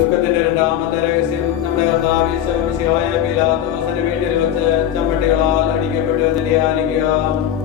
ദുഃഖത്തിന്റെ രണ്ടാമത്തെ രഹസ്യം നമ്മുടെ പീലാത്തോസിന്റെ വീട്ടിൽ വെച്ച് ചമ്മട്ടികളാൽ അടിക്കപ്പെട്ടു എന്ന് ധ്യാനിക്കുക.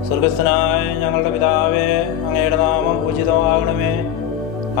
സ്വർഗസ്ഥനായ ഞങ്ങളുടെ പിതാവേ അങ്ങയുടെ നാമം പൂജിതമാകണമേ.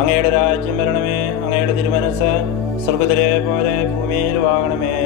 അങ്ങയുടെ രാജ്യം വരണമേ. അങ്ങയുടെ തിരുമനസ് സ്വർഗത്തിലെ പോലെ ഭൂമിയിൽ ആകണമേ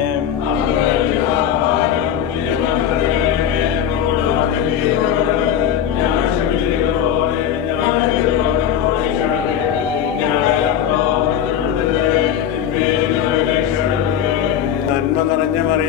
നന്മ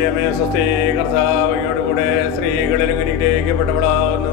മറിയമേ സ്വസ്തി കർത്താവയോട് കൂടെ സ്ത്രീകളിൽ അനുഗ്രഹിക്കപ്പെട്ടവളാകുന്നു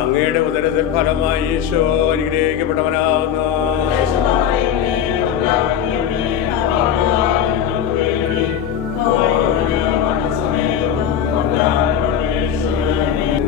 അങ്ങയുടെ ഉദരത്തിൽ ഫലമായി ഈശോ അനുഗ്രഹിക്കപ്പെട്ടവനാകുന്നു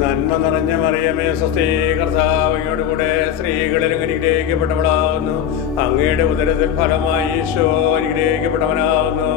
നന്മ നിറഞ്ഞ മറിയമേ സ്വസ്തി കർത്താവയോട് കൂടെ സ്ത്രീകളിൽ അനുഗ്രഹിക്കപ്പെട്ടവളാകുന്നു അങ്ങയുടെ ഉദരത്തിൽ ഫലമായി ഈശോ അനുഗ്രഹിക്കപ്പെട്ടവനാവുന്നു.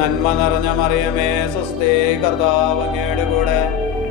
നന്മ നിറഞ്ഞ മറിയമേ സ്വസ്തേ കർത്താവ് കൂടെ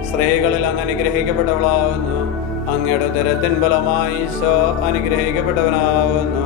സ്ത്രീകളിൽ അങ്ങ് അനുഗ്രഹിക്കപ്പെട്ടവളാകുന്നു അങ്ങയുടെ ഉദരത്തിൻ ഫലമായി ഈശോ അനുഗ്രഹിക്കപ്പെട്ടവനാകുന്നു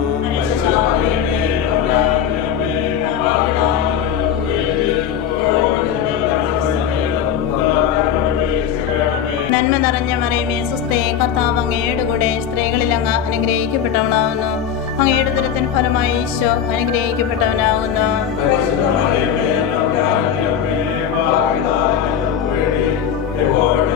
നിറഞ്ഞ മറിയമേ സുസ്തേ കർത്താവ് അങ്ങയുടെ കൂടെ സ്ത്രീകളിൽ അങ്ങ് അനുഗ്രഹിക്കപ്പെട്ടവളാവുന്നു അങ്ങയുടെ ദുരത്തിന് ഫലമായി ഈശോ അനുഗ്രഹിക്കപ്പെട്ടവനാകുന്നു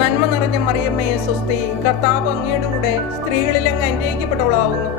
നന്മ നിറഞ്ഞ മറിയമ്മയെ സ്വസ്തി കർത്താവ് അങ്ങയുടെ കൂടെ സ്ത്രീകളിൽ അങ്ങ് അനുഗ്രഹിക്കപ്പെട്ടവളാകുന്നു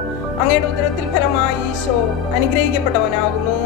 അങ്ങയുടെ ഉദരത്തിൽ ഫലമായി ഈശോ അനുഗ്രഹിക്കപ്പെട്ടവനാകുന്നു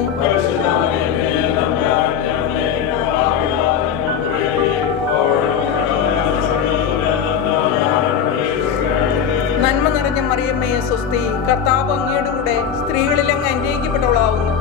നന്മ നിറഞ്ഞ മറിയമ്മയെ സ്വസ്തി. കർത്താവ് അങ്ങയുടെ കൂടെ സ്ത്രീകളിൽ അങ്ങ് അനുഗ്രഹിക്കപ്പെട്ടവളാകുന്നു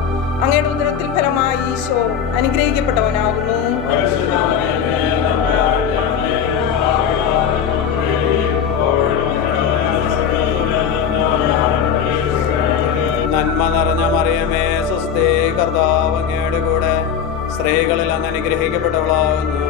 അങ്ങയുടെ ഉദരത്തിൽ ഫലമായി ഈശോ അനുഗ്രഹിക്കപ്പെട്ടവനാകുന്നു. നന്മ നിറഞ്ഞ മറിയമേ സ്വസ്തി. കർത്താവ് അങ്ങയുടെ കൂടെ സ്ത്രീകളിൽ അങ്ങ് അനുഗ്രഹിക്കപ്പെട്ടവളാകുന്നു.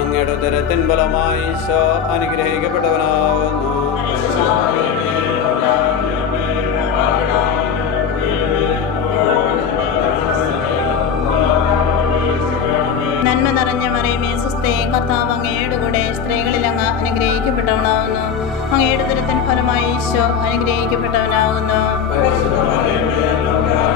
അങ്ങയുടെ ഉദരത്തിൻ ഫലമായി ഈശോ അനുഗ്രഹിക്കപ്പെട്ടവനാകുന്നു. കർത്താവ് അങ്ങയുടെ കൂടെ സ്ത്രീകളിൽ അങ്ങ് അനുഗ്രഹിക്കപ്പെട്ടവനാവുന്നു. അങ്ങയുടെ ദുരത്തിന് ഫലമായി ഈശോ അനുഗ്രഹിക്കപ്പെട്ടവനാകുന്നു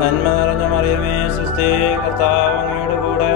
നന്മ നിറഞ്ഞ മറിയമേ സുസ്ഥേ കർത്താവ് അങ്ങയുടെ കൂടെ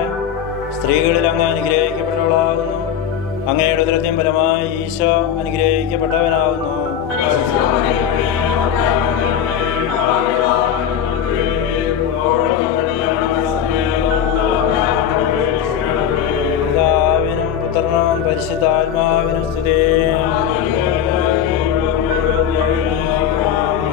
സ്ത്രീകളിൽ അങ്ങ് അനുഗ്രഹിക്കപ്പെട്ടവളാകുന്നു. അങ്ങയുടെ ദുരത്യം പരമായി ഈശോ അനുഗ്രഹിക്കപ്പെട്ടവനാകുന്നു.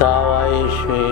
യേശുവെ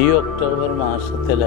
ഈ ഒക്ടോബർ മാസത്തിൽ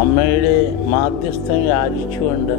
അമ്മയുടെ മാധ്യസ്ഥം യാചിച്ചുകൊണ്ട്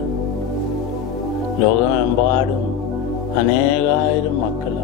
ലോകമെമ്പാടും അനേകായിരം മക്കൾ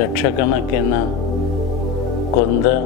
ലക്ഷക്കണക്കിന് കൊന്ത്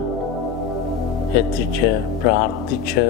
എത്തിച്ച് പ്രാർത്ഥിച്ച്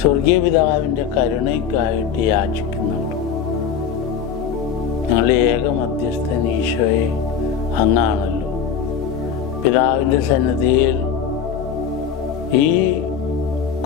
സ്വർഗീയ പിതാവിന്റെ കരുണയ്ക്കായിട്ട് യാചിക്കുന്നുണ്ട്. ഞങ്ങളുടെ ഏക മധ്യസ്ഥൻ ഈശോയെ അങ്ങാണല്ലോ. പിതാവിന്റെ സന്നിധിയിൽ ഈ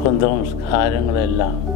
കൊന്തനമസ്കാരങ്ങളെല്ലാം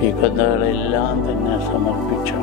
ഈ കുന്തകളെല്ലാം തന്നെ സമർപ്പിച്ചു.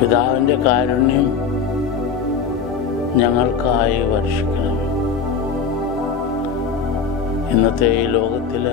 പിതാവിന്റെ കാരുണ്യം ഞങ്ങൾക്കായി വർഷിക്കണം. ഇന്നത്തെ ഈ ലോകത്തിൽ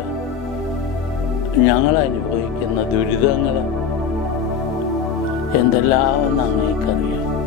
ഞങ്ങൾ അനുഭവിക്കുന്ന ദുരിതങ്ങൾ എന്തെല്ലാമെന്ന് അങ്ങേക്കറിയാം.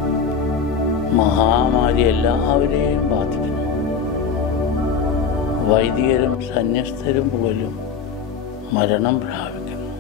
മഹാമാരി എല്ലാവരെയും ബാധിക്കുന്നു. വൈദികരും സന്യസ്തരും പോലും മരണം പ്രാപിക്കുന്നു.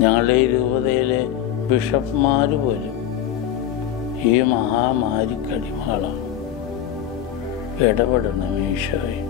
ഞങ്ങളുടെ രൂപതയിലെ ബിഷപ്പ്മാർ പോലും ഈ മഹാമാരിക്കടിമകളാണ് ഇടപെടണം ഈശോയെ.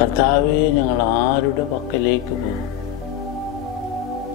കർത്താവെ ഞങ്ങൾ ആരുടെ പക്കലേക്ക് പോകും?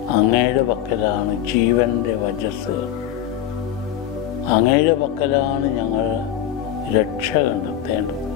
അങ്ങയുടെ പക്കലാണ് ജീവന്റെ വജസ് അങ്ങയുടെ പക്കലാണ് ഞങ്ങൾ രക്ഷ കണ്ടെത്തേണ്ടത്.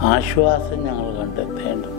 ആശ്വാസം ഞങ്ങൾ കണ്ടെത്തേണ്ടത്.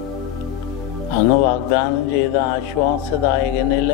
അങ്ങ് വാഗ്ദാനം ചെയ്ത ആശ്വാസദായകനിൽ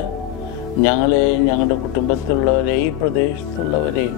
ഞങ്ങളെയും ഞങ്ങളുടെ കുടുംബത്തിലുള്ളവരെയും ഈ പ്രദേശത്തുള്ളവരെയും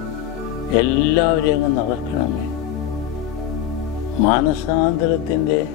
എല്ലാവരെയും അങ്ങ് നടക്കണമേ മാനസാന്തരത്തിന്റെ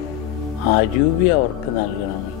അരൂപി അവർക്ക് നൽകണമേ.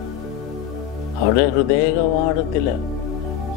അവിടെ ഹൃദയകവാടത്തിൽ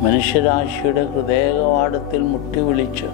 മനുഷ്യരാശിയുടെ ഹൃദയകവാടത്തിൽ മുട്ടി വിളിച്ച്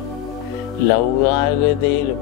ലൗകാരികതയിലും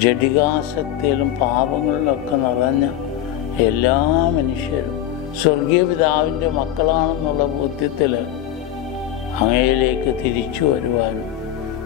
ജഡികാസക്തിയിലും പാപങ്ങളിലൊക്കെ നിറഞ്ഞ എല്ലാ മനുഷ്യരും സ്വർഗീയ പിതാവിന്റെ മക്കളാണെന്നുള്ള ബോധ്യത്തിൽ അങ്ങയിലേക്ക് തിരിച്ചു വരുവാനും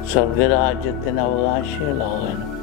സ്വർഗരാജ്യത്തിന് അവകാശികളാകാനും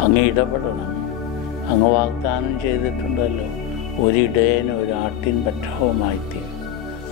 അങ്ങ് ഇടപെടണം. അങ്ങ് വാഗ്ദാനം ചെയ്തിട്ടുണ്ടല്ലോ. ഒരിടയന് ഒരാട്ടിൻ ആട്ടിൻ പറ്റവുമായി തീരും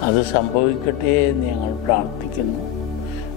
അത് സംഭവിക്കട്ടെ എന്ന് ഞങ്ങൾ പ്രാർത്ഥിക്കുന്നു.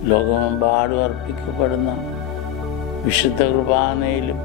ലോകമെമ്പാടും അർപ്പിക്കപ്പെടുന്ന വിശുദ്ധ കുർബാനയിലും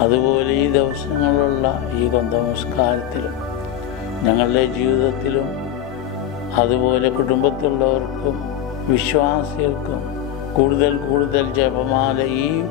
അതുപോലെ ഈ ദിവസങ്ങളുള്ള ഈ നമസ്കാരത്തിലും ഞങ്ങളുടെ ജീവിതത്തിലും അതുപോലെ കുടുംബത്തിലുള്ളവർക്കും വിശ്വാസികൾക്കും കൂടുതൽ കൂടുതൽ ജപമാല ഈ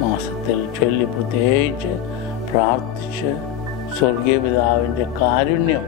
മാസത്തിൽ ചൊല്ലി പ്രത്യേകിച്ച് പ്രാർത്ഥിച്ച് സ്വർഗീയ പിതാവിന്റെ കാരുണ്യം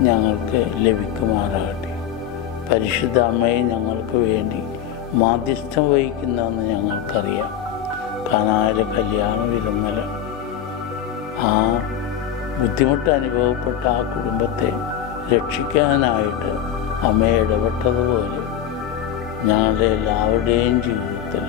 ഞങ്ങൾക്ക് ലഭിക്കുമാറാകട്ടെ. പരിശുദ്ധ അമ്മയെ ഞങ്ങൾക്ക് വേണ്ടി മാധ്യസ്ഥം വഹിക്കുന്നതെന്ന് ഞങ്ങൾക്കറിയാം. കാനായിലെ കല്യാണ വിരുന്നൽ ആ ബുദ്ധിമുട്ട് അനുഭവപ്പെട്ട ആ കുടുംബത്തെ രക്ഷിക്കാനായിട്ട് അമ്മ ഇടപെട്ടതുപോലെ ഞങ്ങളുടെ എല്ലാവരുടെയും ജീവിതത്തിൽ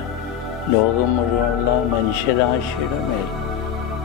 ലോകം മുഴുവനുള്ള മനുഷ്യരാശിയുടെ മേൽ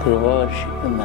കൃപ വർഷിക്കുന്ന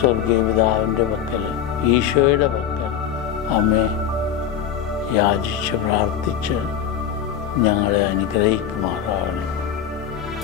സ്വർഗീയ പിതാവിന്റെ പക്കൽ ഈശോയുടെ പക്കൽ അമ്മയെ യാചിച്ച് പ്രാർത്ഥിച്ച് ഞങ്ങളെ അനുഗ്രഹിക്കുമാറാകണം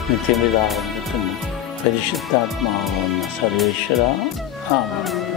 നിത്യപിതാവിൻ്റെ പരിശുദ്ധാത്മാവുന്ന സർവേശ്വര ആമേൻ